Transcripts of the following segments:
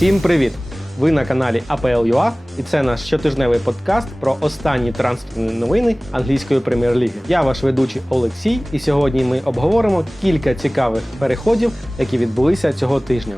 Всім привіт! Ви на каналі APL.ua і це наш щотижневий подкаст про останні трансферні новини англійської прем'єр-ліги. Я ваш ведучий Олексій, і сьогодні ми обговоримо кілька цікавих переходів, які відбулися цього тижня.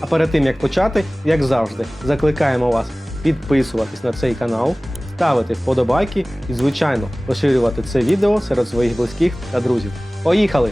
А перед тим як почати, як завжди, закликаємо вас підписуватись на цей канал, ставити вподобайки і, звичайно, поширювати це відео серед своїх близьких та друзів. Поїхали!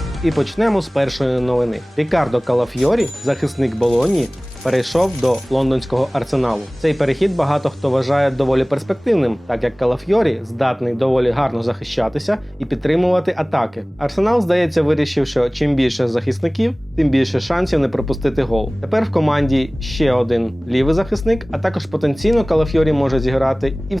І почнемо з першої новини. Рікардо Калафьорі, захисник Болонії, перейшов до лондонського арсеналу. Цей перехід багато хто вважає доволі перспективним, так як Калафьорі здатний доволі гарно захищатися і підтримувати атаки. Арсенал, здається, вирішив, що чим більше захисників, тим більше шансів не пропустити гол. Тепер в команді ще один лівий захисник, а також потенційно Калафьорі може зіграти і в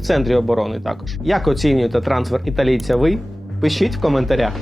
центрі оборони. Також як оцінюєте трансфер італійця ви? Пишіть в коментарях.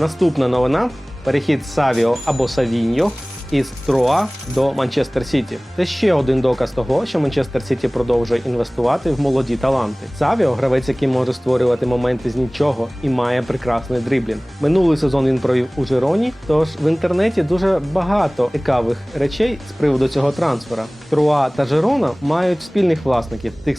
Наступна новина. Перехід Савіо або Савіньо із Троа до Манчестер Сіті. Це ще один доказ того, що Манчестер Сіті продовжує інвестувати в молоді таланти. Савіо гравець, який може створювати моменти з нічого і має прекрасний дриблінг. Минулий сезон він провів у Жироні, тож в інтернеті дуже багато цікавих речей з приводу цього трансфера. Труа та Жирона мають спільних власників, тих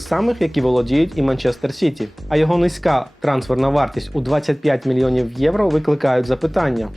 самих, які володіють і Манчестер Сіті. А його низька трансферна вартість у 25 мільйонів євро викликають запитання.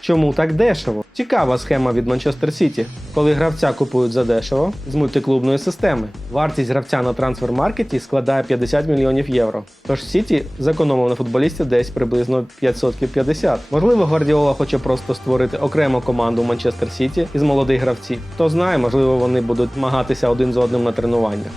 Чому так дешево? Цікава схема від Манчестер Сіті, коли гравця купують за дешево з мультиклубної системи. Вартість гравця на трансфер-маркеті складає 50 мільйонів євро. Тож Сіті зекономив на футболісті десь приблизно 550. Можливо, Гвардіола хоче просто створити окрему команду Манчестер Сіті із молодих гравців. Хто знає, можливо, вони будуть змагатися один з одним на тренуваннях.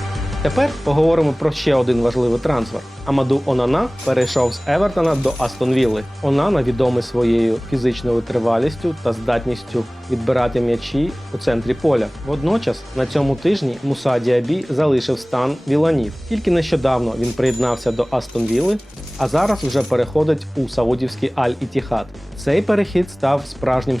Тепер поговоримо про ще один важливий трансфер. Амаду Онана перейшов з Евертона до Астон Вілли. Онана відомий своєю фізичною тривалістю та здатністю відбирати м'ячі у центрі поля. Водночас на цьому тижні Муса Діабі залишив стан Віланів. Тільки нещодавно він приєднався до Астон Вілли, а зараз вже переходить у саудівський Аль-Ітіхад. Цей перехід став справжнім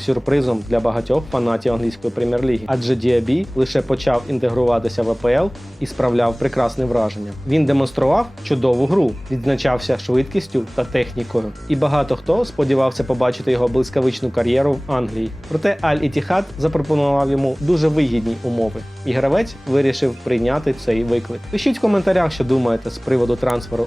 сюрпризом для багатьох фанатів англійської прем'єр-ліги, адже Діабі лише почав інтегруватися в АПЛ і справляв прекрасне враження. Він демонстрував чудову гру, відзначався швидкістю та технікою, і багато хто сподівався побачити його блискавичну кар'єру в Англії. Проте Аль-Ітіхад запропонував йому дуже вигідні умови, і гравець вирішив прийняти цей виклик. Пишіть в коментарях, що думаєте з приводу трансферу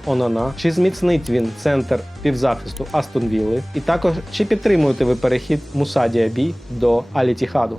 Онана, чи зміцнить він центр півзахисту Астон Вілли, і також чи підтримуєте ви перехід Муса Діабі до Аль-Ітіхаду.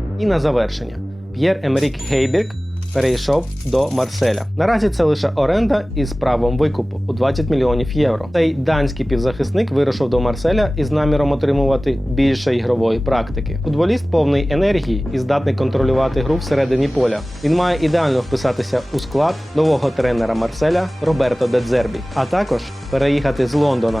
І на завершення П'єр Емерік Гейберг перейшов до Марселя. Наразі це лише оренда із правом викупу у 20 мільйонів євро. Цей данський півзахисник вирушив до Марселя із наміром отримувати більше ігрової практики. Футболіст повний енергії і здатний контролювати гру всередині поля. Він має ідеально вписатися у склад нового тренера Марселя Роберто Дедзербі. А також переїхати з Лондона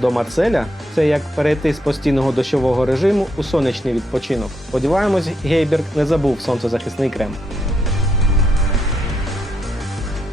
до Марселя це як перейти з постійного дощового режиму у сонячний відпочинок. Сподіваємось, Гейберг не забув сонцезахисний крем.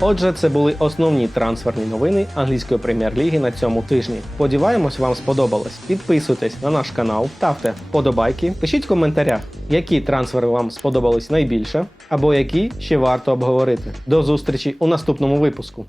Отже, це були основні трансферні новини англійської прем'єр-ліги на цьому тижні. Сподіваємось, вам сподобалось. Підписуйтесь на наш канал, ставте вподобайки, пишіть в коментарях, які трансфери вам сподобались найбільше, або які ще варто обговорити. До зустрічі у наступному випуску.